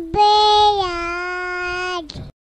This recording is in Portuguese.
Beijo.